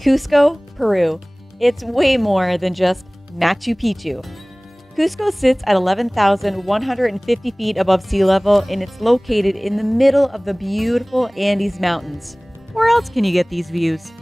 Cusco, Peru. It's way more than just Machu Picchu. Cusco sits at 11,150 feet above sea level and it's located in the middle of the beautiful Andes Mountains. Where else can you get these views?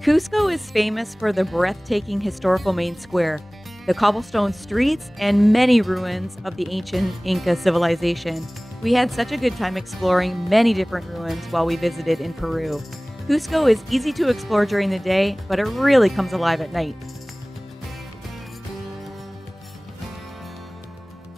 Cusco is famous for the breathtaking historical main square, the cobblestone streets, and many ruins of the ancient Inca civilization. We had such a good time exploring many different ruins while we visited in Peru. Cusco is easy to explore during the day, but it really comes alive at night.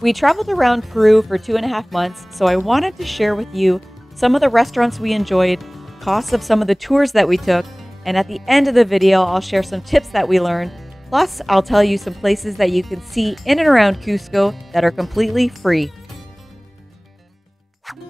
We traveled around Peru for two and a half months, so I wanted to share with you some of the restaurants we enjoyed, costs of some of the tours that we took, and at the end of the video, I'll share some tips that we learned. Plus, I'll tell you some places that you can see in and around Cusco that are completely free.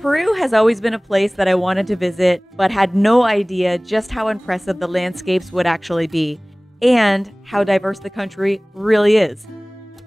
Peru has always been a place that I wanted to visit, but had no idea just how impressive the landscapes would actually be, and how diverse the country really is.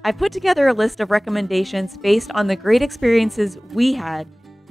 I've put together a list of recommendations based on the great experiences we had,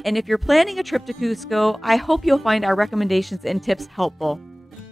and if you're planning a trip to Cusco, I hope you'll find our recommendations and tips helpful.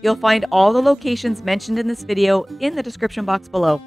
You'll find all the locations mentioned in this video in the description box below.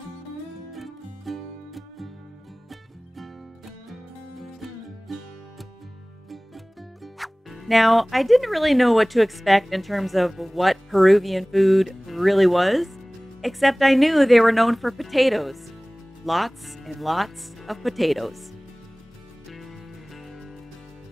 Now, I didn't really know what to expect in terms of what Peruvian food really was, except I knew they were known for potatoes. Lots and lots of potatoes.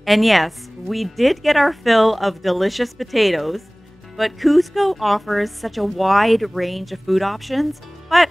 And yes, we did get our fill of delicious potatoes, but Cusco offers such a wide range of food options. But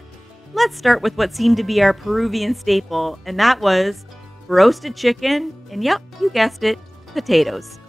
let's start with what seemed to be our Peruvian staple, and that was roasted chicken, and yep, you guessed it, potatoes.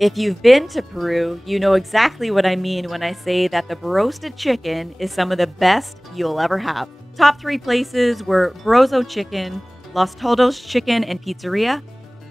If you've been to Peru, you know exactly what I mean when I say that the roasted chicken is some of the best you'll ever have. Top three places were Brosso Chicken, Los Toldos Chicken and Pizzeria.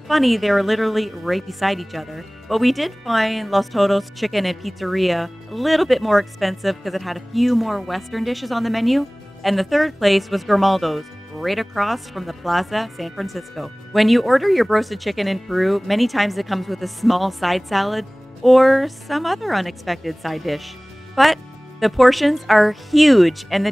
Funny, they were literally right beside each other. But we did find Los Toldos Chicken and Pizzeria a little bit more expensive because it had a few more Western dishes on the menu. And the third place was Grimaldo's, right across from the Plaza San Francisco. When you order your roasted chicken in Peru, many times it comes with a small side salad or some other unexpected side dish. But the portions are huge and the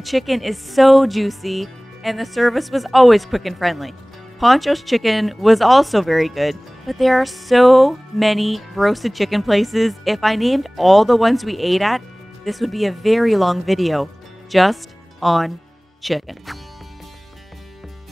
chicken is so juicy and the service was always quick and friendly. Pancho's chicken was also very good, but there are so many roasted chicken places. If I named all the ones we ate at, this would be a very long video just on chicken.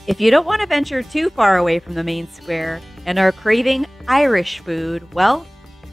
If you don't want to venture too far away from the main square and are craving Irish food, well,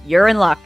you're in luck.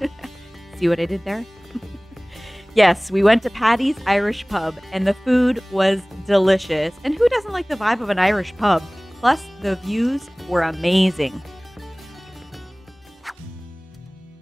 See what I did there? yes, we went to Paddy's Irish Pub and the food was delicious. And who doesn't like the vibe of an Irish pub? Plus, the views were amazing.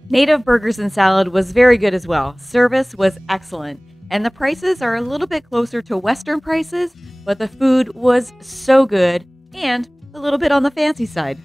Native Burgers and Salad was very good as well. Service was excellent, and the prices are a little bit closer to Western prices, but the food was so good and a little bit on the fancy side.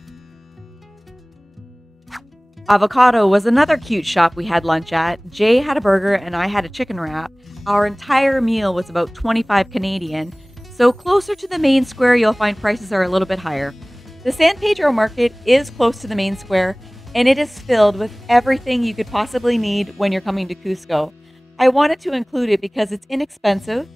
Avocado was another cute shop we had lunch at. Jay had a burger and I had a chicken wrap. Our entire meal was about 25 Canadian, so closer to the main square you'll find prices are a little bit higher. The San Pedro market is close to the main square and it is filled with everything you could possibly need when you're coming to Cusco. I wanted to include it because it's inexpensive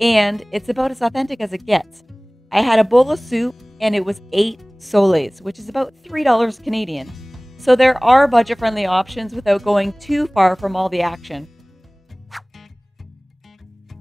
and it's about as authentic as it gets. I had a bowl of soup and it was 8 soles, which is about $3 Canadian. So there are budget friendly options without going too far from all the action.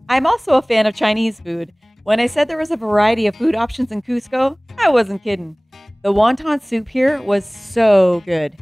I'm also a fan of Chinese food. When I said there was a variety of food options in Cusco, I wasn't kidding. The wonton soup here was so good.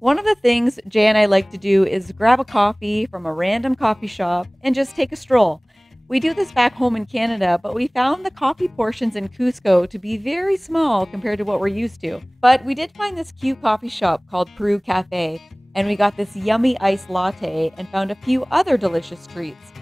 One of the things Jay and I like to do is grab a coffee from a random coffee shop and just take a stroll. We do this back home in Canada, but we found the coffee portions in Cusco to be very small compared to what we're used to. But we did find this cute coffee shop called Peru Cafe, and we got this yummy iced latte and found a few other delicious treats.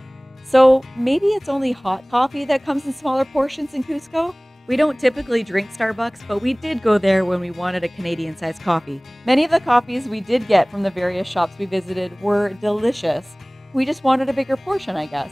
So maybe it's only hot coffee that comes in smaller portions in Cusco? We don't typically drink Starbucks, but we did go there when we wanted a Canadian sized coffee. Many of the coffees we did get from the various shops we visited were delicious. We just wanted a bigger portion, I guess.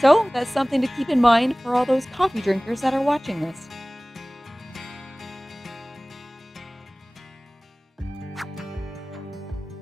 So that's something to keep in mind for all those coffee drinkers that are watching this.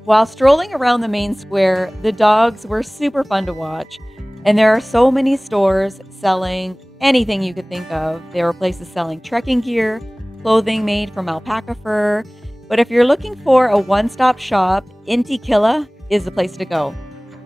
While strolling around the main square, the dogs were super fun to watch. And there are so many stores selling anything you could think of. There are places selling trekking gear, clothing made from alpaca fur. But if you're looking for a one stop shop, Inti Killa is the place to go.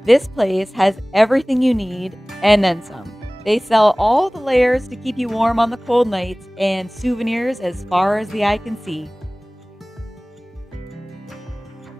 This place has everything you need and then some. They sell all the layers to keep you warm on the cold nights and souvenirs as far as the eye can see.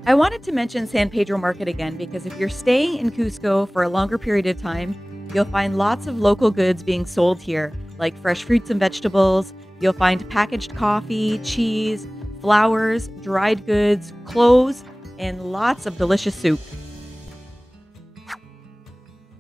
I wanted to mention San Pedro Market again because if you're staying in Cusco for a longer period of time, you'll find lots of local goods being sold here, like fresh fruits and vegetables. You'll find packaged coffee, cheese, flowers, dried goods, clothes, and lots of delicious soup.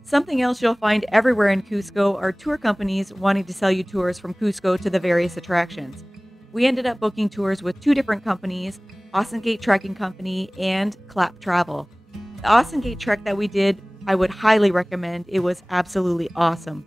Something else you'll find everywhere in Cusco are tour companies wanting to sell you tours from Cusco to the various attractions. We ended up booking tours with two different companies, Ausangate Trekking Company and Clap Travel. The Ausangate trek that we did, I would highly recommend. It was absolutely awesome.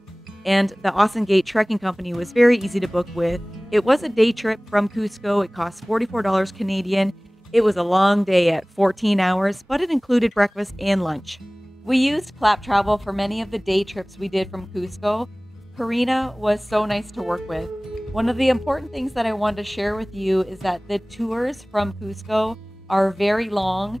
And the Ausangate Trekking Company was very easy to book with. It was a day trip from Cusco. It cost $44 Canadian. It was a long day at 14 hours, but it included breakfast and lunch. We used Clap Travel for many of the day trips we did from Cusco. Karina was so nice to work with. One of the important things that I wanted to share with you is that the tours from Cusco are very long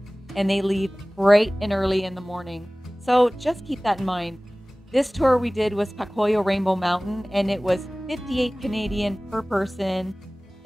and they leave bright and early in the morning. So just keep that in mind. This tour we did was Palcoyo Rainbow Mountain and it was 58 Canadian per person.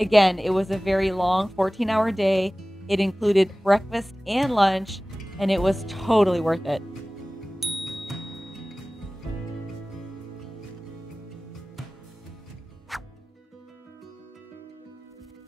Again, it was a very long 14 hour day. It included breakfast and lunch and it was totally worth it.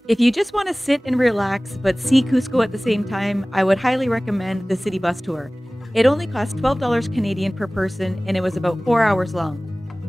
If you just want to sit and relax but see Cusco at the same time, I would highly recommend the city bus tour. It only cost $12 Canadian per person and it was about four hours long.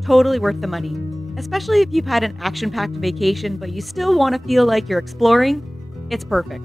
Totally worth the money, especially if you've had an action packed vacation but you still want to feel like you're exploring. It's perfect.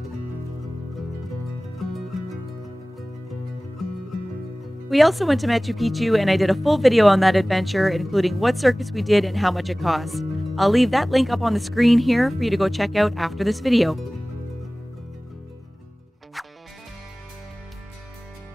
We also went to Machu Picchu and I did a full video on that adventure, including what circus we did and how much it cost. I'll leave that link up on the screen here for you to go check out after this video.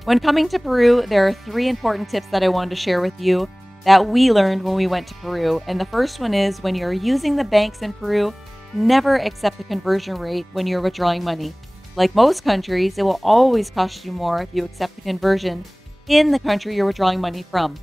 When coming to Peru, there are three important tips that I wanted to share with you that we learned when we went to Peru. And the first one is when you're using the banks in Peru, never accept the conversion rate when you're withdrawing money. Like most countries, it will always cost you more if you accept the conversion in the country you're withdrawing money from.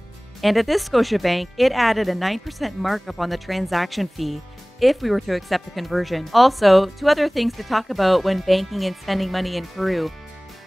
And at this Scotiabank, it added a 9% markup on the transaction fee if we were to accept the conversion. Also, two other things to talk about when banking and spending money in Peru.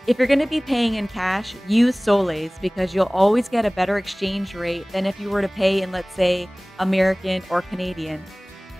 If you're going to be paying in cash, use soles because you'll always get a better exchange rate than if you were to pay in, let's say, American or Canadian.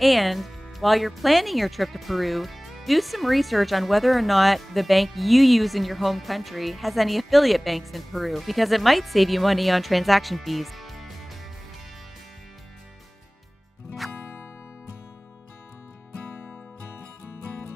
And while you're planning your trip to Peru, do some research on whether or not the bank you use in your home country has any affiliate banks in Peru because it might save you money on transaction fees.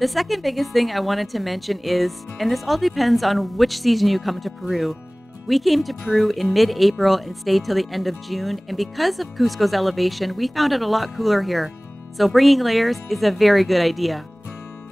The second biggest thing I wanted to mention is, and this all depends on which season you come to Peru. We came to Peru in mid April and stayed till the end of June, and because of Cusco's elevation, we found it a lot cooler here. So bringing layers is a very good idea.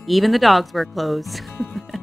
Even the dogs wear clothes.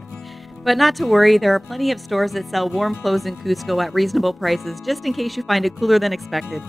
but not to worry, there are plenty of stores that sell warm clothes in Cusco at reasonable prices, just in case you find it cooler than expected.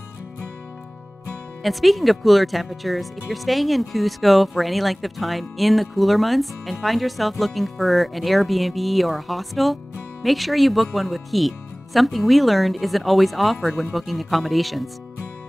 And speaking of cooler temperatures, if you're staying in Cusco for any length of time in the cooler months and find yourself looking for an Airbnb or a hostel, make sure you book one with heat, something we learned isn't always offered when booking accommodations.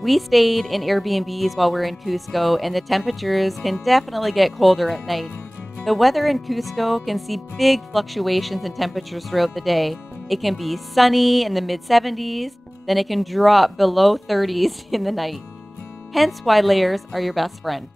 We stayed in Airbnbs while we are in Cusco, and the temperatures can definitely get colder at night. The weather in Cusco can see big fluctuations in temperatures throughout the day. It can be sunny in the mid 70s, then it can drop below 30s in the night hence why layers are your best friend.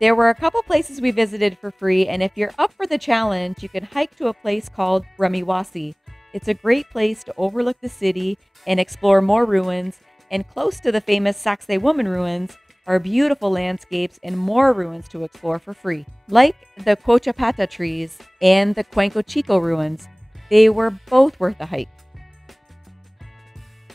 There were a couple places we visited for free, and if you're up for the challenge, you can hike to a place called Rumi Wasi. It's a great place to overlook the city and explore more ruins, and close to the famous Sacsayhuaman ruins are beautiful landscapes and more ruins to explore for free, like the Qochapata trees and the Qencho Chico ruins. They were both worth a hike.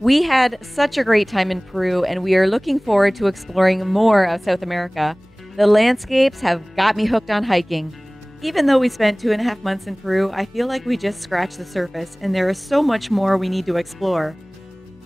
We had such a great time in Peru, and we are looking forward to exploring more of South America. The landscapes have got me hooked on hiking. Even though we spent two and a half months in Peru, I feel like we just scratched the surface, and there is so much more we need to explore.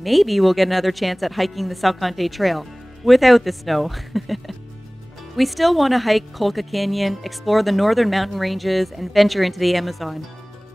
Maybe we'll get another chance at hiking the Salkantay Trail without the snow. we still want to hike Colca Canyon, explore the northern mountain ranges, and venture into the Amazon.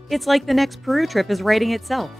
It's like the next Peru trip is writing itself.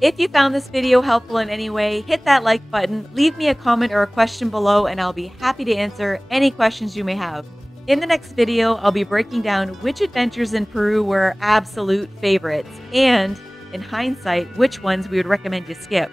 If you found this video helpful in any way, hit that like button, leave me a comment or a question below, and I'll be happy to answer any questions you may have. In the next video, I'll be breaking down which adventures in Peru were absolute favorites, and, in hindsight, which ones we would recommend you skip.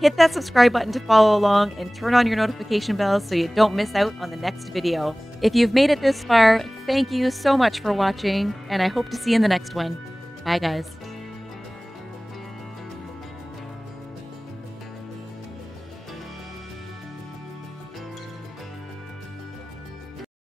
Hit that subscribe button to follow along and turn on your notification bells so you don't miss out on the next video. If you've made it this far, thank you so much for watching, and I hope to see you in the next one. Bye, guys.